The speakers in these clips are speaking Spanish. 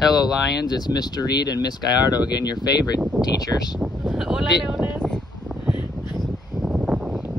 Hello, Lions. It's Mr. Reed and Miss Gallardo again, your favorite teachers. Hola, leones.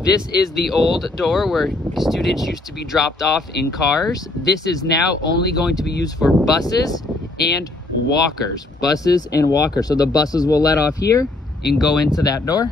This is the old door where students used to be dropped off in cars. This is now only going to be used for buses and walkers. Buses and walkers. So the buses will let off here and go into that door.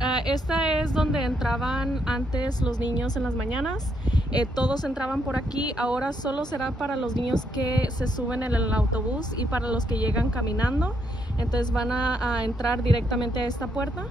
Ah, esta es donde entraban antes los niños en las mañanas. Eh, todos entraban por aquí. Ahora solo será para los niños que se suben en el autobús y para los que llegan caminando. Entonces van a, a entrar directamente a esta puerta.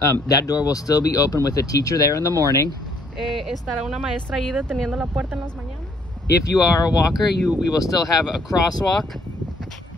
Um, that door will still be open with a teacher there in the morning. Eh, estará una maestra ahí deteniendo la puerta en las mañanas. If you are a walker, you we will still have a crosswalk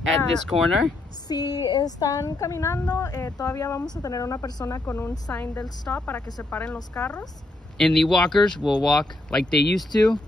at this Ah. corner. Si están caminando, eh, todavía vamos a tener una persona con un sign del stop para que se paren los carros. And the walkers will walk like they used to,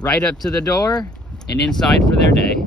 right up to the door and inside for their day.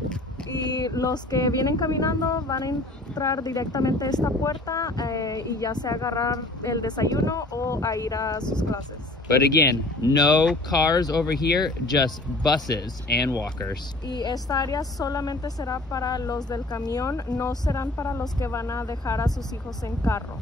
Los que vienen caminando van a entrar directamente a esta puerta eh, y ya sea agarrar el desayuno o a ir a sus clases. But again, no cars over here, just buses and walkers. Y esta área solamente será para los del camión, no serán para los que van a dejar a sus hijos en carro.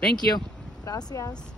Thank you. Gracias.